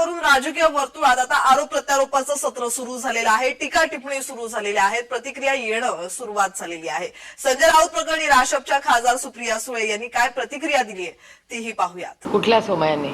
यावरून राजकीय वर्तुळात आता आरोप प्रत्यारोपाचं सत्र सुरू झालेलं आहे. टीका टिप्पणी सुरू झालेल्या आहेत. प्रतिक्रिया येणं सुरुवात झालेली आहे. संजय राऊत प्रकरणी राशपच्या खासदार सुप्रिया सुळे यांनी काय प्रतिक्रिया दिली आहे तीही पाहूयात. कुठल्या सोमयाने?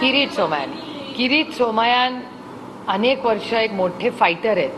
किरीट सोमयान. किरीट सोमयान अनेक वर्ष एक मोठे फायटर आहेत.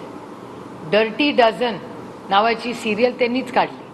डर्टी डझन नावाची सिरियल त्यांनीच काढली.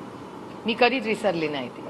मी कधीच विसरली नाही ती.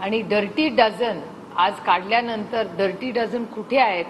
आणि डर्टी डझन आज काढल्यानंतर डर्टी डझन कुठे आहेत?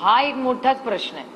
हा एक मोठाच प्रश्न आहे.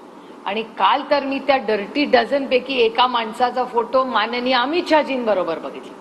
आणि काल तर मी त्या डर्टी डझन पैकी एका माणसाचा फोटो माननीय अमित शहाजींबरोबर बघितला.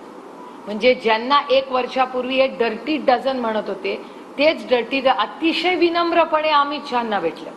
म्हणजे ज्यांना एक वर्षापूर्वी हे डर्टी डझन म्हणत होते तेच डर्टी ड- अतिशय विनम्रपणे अमित शहाना भेटलं.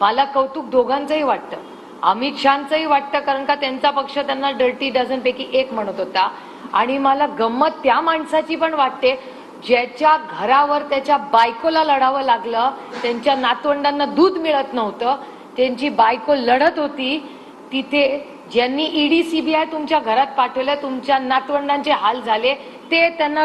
मला कौतुक दोघांचंही वाटतं. अमित शहाचंही वाटतं कारण का त्यांचा पक्ष त्यांना डर्टी डझन पैकी एक म्हणत होता. आणि मला गंमत त्या माणसाची पण वाटते. ज्याच्या घरावर त्याच्या बायकोला लढावं लागलं त्यांच्या नातवंडांना दूध मिळत नव्हतं त्यांची बायको लढत होती तिथे ज्यांनी ईडी सीबीआय तुमच्या घरात पाठवलं तुमच्या नातवंडांचे हाल झाले ते त्यांना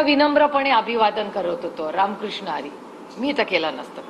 विनम्रपणे अभिवादन करत होतो. रामकृष्ण हरी. मी तर केलं नसतं.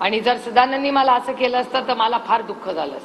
आणि जर सदानंदी मला असं केलं असतं तर मला फार दुःख झालं असतं.